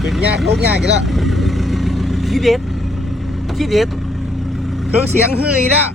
ขึ้นยากลกยากอีกแล้วขี้เด็ดขี้เด็ดเครื่องเสียงฮืออีกแล้ว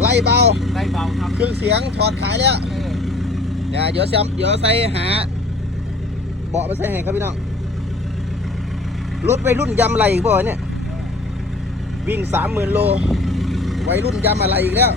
ไล่เบาไล่เบาครับ เครื่องเสียงถอดขายแล้วเดี๋ยวเดี๋ยวเดี๋ยวใส่หาเบาะมาใส่ให้ครับพี่น้องรถไปรุ่นยำอะไรอีกบ่เนี่ย วิ่งสามหมื่นโลไวัรุ่นยำอะไรอีกแล้ว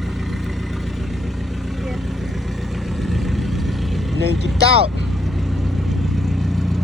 หนึ่งจุดเก้า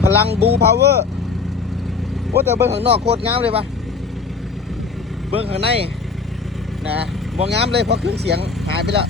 พลังบูพาวเวอร์โอ้แต่เบิ้องข้างนอกโคตรงามเลยปะเบิ้องข้างในนะบ่งามเลยเพราะเครื่องเสียงหายไปแล้ว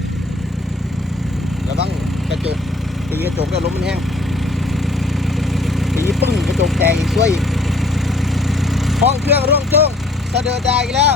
ระวังกระจกตีกระจกแล้วลมมันแห้งตีปึ้งกระจกแตกอีกช่วยห้องเครื่องร่วงโจ้งเสดอดายแล้ว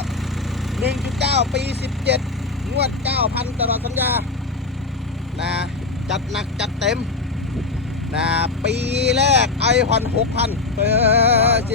1.9 ปี 17 งวด 9,000 ตลอดสัญญา นะ จัดหนักจัดเต็มนะปีแรกไอพอน6,000เออเจ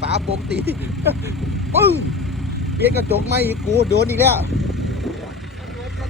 ฝาผมตีปึ้งเปลี่ยนกระจกไม่อีกกูโดนอีกแล้ว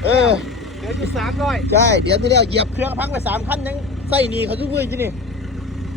เออเหลืออยู่สามร้อยใช่ เดี๋ยวที่แล้วเหยียบเครื่องพังไปสามคันยังใส่หนีเขาทุกเว้ยจีนี่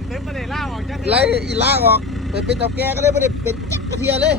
เต็มประเดี๋ยวล่าออกจากไล่อีลากออกไปเป็นเต่าแกก็เลยไม่ได้เป็นจักรเทียเลย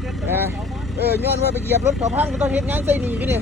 เจ็ดนะเออย้อนว่าไปเหยียบรถเขาพังก็ต้องเฮ็ดงานใส่หนีจีนี่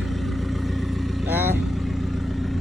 นะ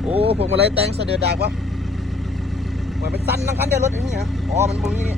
โอ้ผมอะไรแต่งเสด็จดากวะเหมือนเป็นสั้นทั้งคันเดียวรถอย่างนี้เหรออ๋อมันบุงอย่างนี้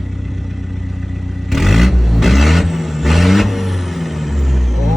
โอ้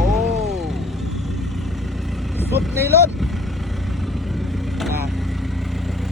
สุดในรถอ่า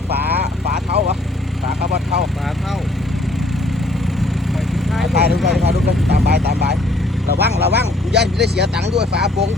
ฝาฝาเท้าวะฝาคาร์บอนเท้าฝาเท้าไปท้ายไปดูไปไปดูไปตามไปตามไประวังระวังอยันจะได้เสียตังค์ด้วยฝาโปง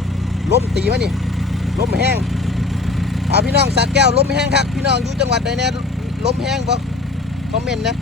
ล้มตีวะนี่ล้มแห้ง เอาพี่น้องสัตว์แก้วล้มแห้งครับพี่น้องอยู่จังหวัดใดแน่ล้มแห้งบอกคอมเมนต์นะ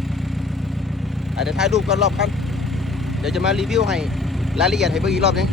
เดี๋ยวถ่ายรูปก่อนรอบครับ เดี๋ยวจะมารีวิวให้รายละเอียดให้เบิ่งอีกรอบนึง